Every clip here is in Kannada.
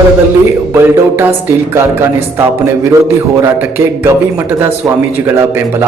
ಕೊಪ್ಪಳದಲ್ಲಿ ಬಲ್ಡೋಟಾ ಸ್ಟೀಲ್ ಕಾರ್ಖಾನೆ ಸ್ಥಾಪನೆ ವಿರೋಧಿ ಹೋರಾಟಕ್ಕೆ ಗವಿಮಠದ ಸ್ವಾಮೀಜಿಗಳ ಬೆಂಬಲ.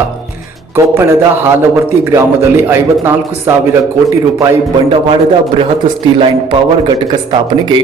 ಕೊಪ್ಪಳದ ಹಾಲವರ್ತಿ ಗ್ರಾಮದಲ್ಲಿ ಐವತ್ನಾಲ್ಕು ಸಾವಿರ ಕೋಟಿ ರೂಪಾಯಿ ಬಂಡವಾಳದ ಬೃಹತ್ ಸ್ಟೀಲ್ ಅಂಡ್ ಪವರ್ ಘಟಕ ಸ್ಥಾಪನೆಗೆ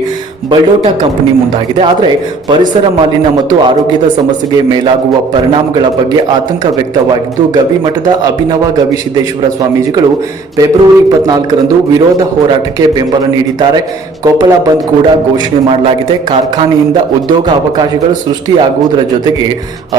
ಬಲ್ಡೋಟಾ ಕಂಪನಿ ಮುಂದಾಗಿದೆ. ಆದರೆ ಪರಿಸರ ಮಾಲಿನ್ಯ ಮತ್ತು ಆರೋಗ್ಯದ ಸಮಸ್ಯೆಗೆ ಮೇಲಾಗುವ ಪರಿಣಾಮಗಳ ಬಗ್ಗೆ ಆತಂಕ ವ್ಯಕ್ತವಾಗಿದ್ದು ಗವಿಮಠದ ಅಭಿನವ ಗವಿಸಿದ್ದೇಶ್ವರ ಸ್ವಾಮೀಜಿಗಳು ಫೆಬ್ರವರಿ ಇಪ್ಪತ್ನಾಲ್ಕರಂದು ವಿರೋಧ ಹೋರಾಟಕ್ಕೆ ಬೆಂಬಲ ನೀಡಿದ್ದಾರೆ. ಕೊಪ್ಪಳ ಬಂದ್ ಕೂಡ ಘೋಷಣೆ ಮಾಡಲಾಗಿದೆ. ಕಾರ್ಖಾನೆಯಿಂದ ಉದ್ಯೋಗ ಅವಕಾಶಗಳು ಸೃಷ್ಟಿಯಾಗುವುದರ ಜೊತೆಗೆ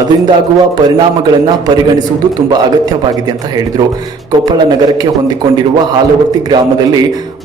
ಅದರಿಂದಾಗುವ ಪರಿಣಾಮಗಳನ್ನು ಪರಿಗಣಿಸುವುದು ತುಂಬಾ ಅಗತ್ಯವಾಗಿದೆ ಅಂತ ಹೇಳಿದರು. ಕೊಪ್ಪಳ ನಗರಕ್ಕೆ ಹೊಂದಿಕೊಂಡಿರುವ ಹಾಲವರ್ತಿ ಗ್ರಾಮದಲ್ಲಿ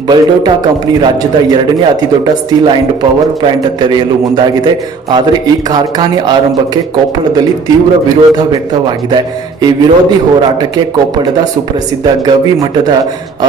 ಬಲ್ಡೋಟಾ ಕಂಪನಿ ರಾಜ್ಯದ ಎರಡನೇ ಅತಿದೊಡ್ಡ ಸ್ಟೀಲ್ ಅಂಡ್ ಪವರ್ ಪ್ಲಾಂಟ್ ತೆರೆಯಲು ಮುಂದಾಗಿದೆ. ಆದರೆ ಈ ಕಾರ್ಖಾನೆ ಆರಂಭಕ್ಕೆ ಕೊಪ್ಪಳದಲ್ಲಿ ತೀವ್ರ ವಿರೋಧ ವ್ಯಕ್ತವಾಗಿದೆ. ಈ ವಿರೋಧಿ ಹೋರಾಟಕ್ಕೆ ಕೊಪ್ಪಳದ ಸುಪ್ರಸಿದ್ಧ ಗವಿ ಮಠದ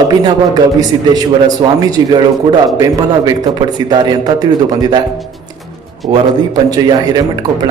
ಅಭಿನವ ಗವಿ ಸಿದ್ದೇಶ್ವರ ಸ್ವಾಮೀಜಿಗಳು ಕೂಡ ಬೆಂಬಲ ವ್ಯಕ್ತಪಡಿಸಿದ್ದಾರೆ ಅಂತ ತಿಳಿದು ಬಂದಿದೆ. ವರದಿ ಪಂಚಯ್ಯ ಹಿರೇಮಠ್, ಕೊಪ್ಪಳ.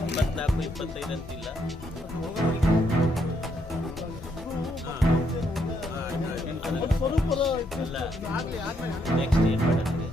ಇಪ್ಪತ್ನಾಲ್ಕು ಇಪ್ಪತ್ತೈದು ಅಂತಿಲ್ಲ. ನೆಕ್ಸ್ಟ್ ಏನ್ ಮಾಡತ್ತೀರಿ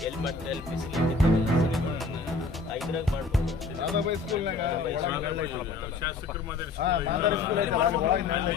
ಎಲ್ಲಿ ಮಾಡ್ತಾರೆ ಎಲ್ಲಿ ಫೆಸಿಲಿಟಿ ಮಾಡ್ಬೋದು ಶಾಸಕರ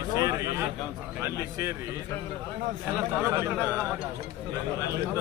ಸೇರಿ ಅಲ್ಲಿ ಸೇರಿ. ಅಲ್ಲಿಂದ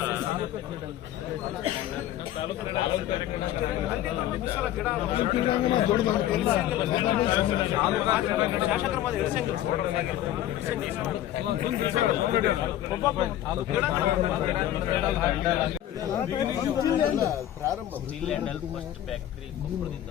ಆ್ಯಂಡ್ ಅಲ್ಲಿ ಫಸ್ಟ್ ಫ್ಯಾಕ್ಟ್ರಿ ಕೊಪ್ಪಳದಿಂದ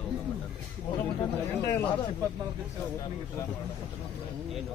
ಏನು ಏನು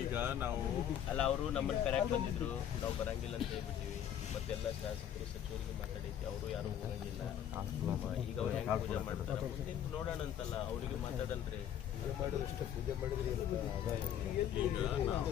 ಈಗ ನಾವು ಅಲ್ಲ ಅವರು ನಮ್ಮನ್ನು ಕರೆಕ್ಟ್ ಬಂದಿದ್ರು. ನಾವು ಬರಂಗಿಲ್ಲ ಅಂತ ಹೇಳ್ಬಿಟ್ಟಿವಿ. ಮತ್ತೆಲ್ಲ ಶಾಸಕರು ಸಚಿವರಿಗೆ ಮಾತಾಡೈತಿ ಅವರು ಯಾರು ಹೋಗಂಗಿಲ್ಲ. ಈಗ ಅವ್ರು ಹೆಂಗೆ ಪೂಜೆ ಮಾಡ್ತಾರೆ? ನೋಡೋಣ ಅಂತಲ್ಲ ಅವರಿಗೆ ಮಾತಾಡಲ್ರಿ. ಈಗ ನಾವು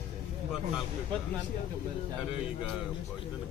ಇಪ್ಪತ್ನಾಲ್ಕು ಈಗ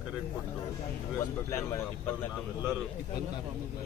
ಕರೆ ಕೊಟ್ಟು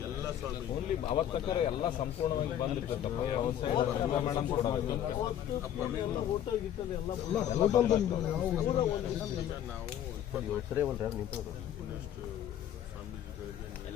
ಎಲ್ಲ ಸ್ವಾಮಿ. ಅವತ್ತಕ್ಕರ ಎಲ್ಲ ಸಂಪೂರ್ಣವಾಗಿ ಬಂದಿರ್ತಾರೆ ನಾವು ಇನ್ನಷ್ಟು ಸ್ವಾಮೀಜಿಗಳಿಗೆ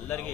ಎಲ್ಲರಿಗೆ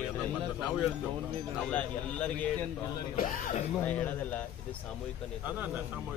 ನಾವು ಹೇಳ್ತೇವೆ. ಅಲ್ಲ ಎಲ್ಲರಿಗೆ ಹೇಳೋದಲ್ಲ ಹೇಳೋದಿಲ್ಲ ಇದು ಸಾಮೂಹಿಕ ನೇತೃತ್ವ.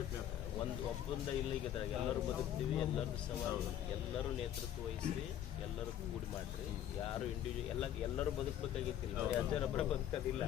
ಒಂದು ಒಬ್ಬಂದ ಇಲ್ಲಿಗೆ ಈಗ ಇದ್ರಾಗ ಎಲ್ಲರೂ ಬದುಕ್ತೀವಿ ಎಲ್ಲರೂ ಸವಾಲು ಎಲ್ಲರೂ ನೇತೃತ್ವ ವಹಿಸಿ ಎಲ್ಲರೂ ಕೂಡಿ ಮಾಡ್ರಿ. ಯಾರು ಇಂಡಿವಿಜುವಲ್ ಎಲ್ಲ ಎಲ್ಲರೂ ಬದುಕಬೇಕಾಗಿತ್ತಿಲ್ಲ ಬರೀ ಅಜ್ಜರೊಬ್ಬರ ಬದುಕೋದಿಲ್ಲ.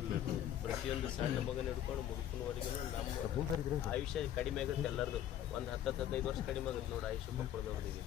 ಪ್ರತಿಯೊಂದು ಸಣ್ಣ ಮಗನ ಹಿಡ್ಕೊಂಡು ಮುದುಕನವರೆಗೂ ನಮ್ಮ ಆಯುಷ್ಯ ಕಡಿಮೆ ಆಗುತ್ತೆ ಎಲ್ಲರದು. ಒಂದು ಹತ್ತತ್ತು ಹದಿನೈದು ವರ್ಷ ಕಡಿಮೆ ಆಗುತ್ತೆ ನೋಡಿ ಆಯುಷ್ಯ ಮಕ್ಕಳದವ್ರಿಗೆ